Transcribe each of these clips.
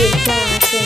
ದಿವಸ ಹಾಕಿ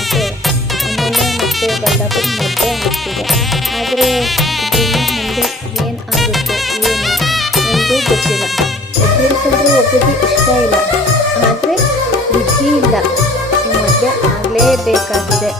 ಅಮ್ಮನೇ ಮತ್ತೆ ಬಳ್ಳಾಪುರ ಮದುವೆ ಆಗ್ತಿದೆ ಆದರೆ ಮುಂದೆ ಏನು ಆಗುತ್ತೆ ಏನು ಎಂದು ಗೊತ್ತಿಲ್ಲ ಒಬ್ಬರಿಗೊಂಡ್ರೆ ಒಬ್ಬರಿಗೆ ಇಷ್ಟ ಇಲ್ಲ ಆದರೆ ವಿಧಿ ಇಲ್ಲ ಈ ಮದುವೆ ಆಗಲೇಬೇಕಾಗಿದೆ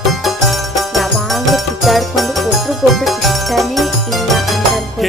ಯಾವಾಗಲೂ ಕಿತ್ತಾಡ್ಕೊಂಡು ಒಬ್ರಿಗೊಬ್ರು ಇಷ್ಟನೇ ಇಲ್ಲ ಅಂತ ಅನ್ಕೊಂಡು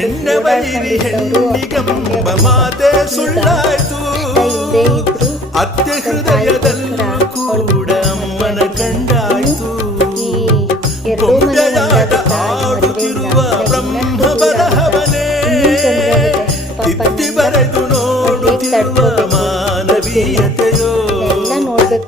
ಇಲ್ಲದೆ ಇದ್ರು ಜೊತೆಯಾಟ ಆಡುತ್ತಿರುವ ಬ್ರಹ್ಮ ಬರಹವನೇ ತಿತ್ತಿ ಬರೆದು ನೋಡುತ್ತಿರುವ ಮಾನವೀಯತೆಯೋ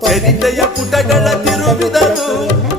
ಚರಿತೆಯ ಪುಟಗಳ ತಿರುವಿದರು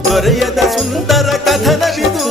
ದೊರೆಯದ ಸುಂದರ ಕಥನವಿದು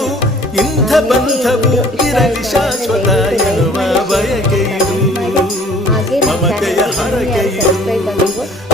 ಇಂಥ ಬಂಧವು ಇರಲಿ ಶಾಶ್ವತ ಎನ್ನುವ ಬಯಕೆಯಿದು ಮಮತೆಯ ಹರಕೆಯಿದು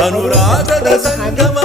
ಅನುರಾಗದ ಸಂಗಮ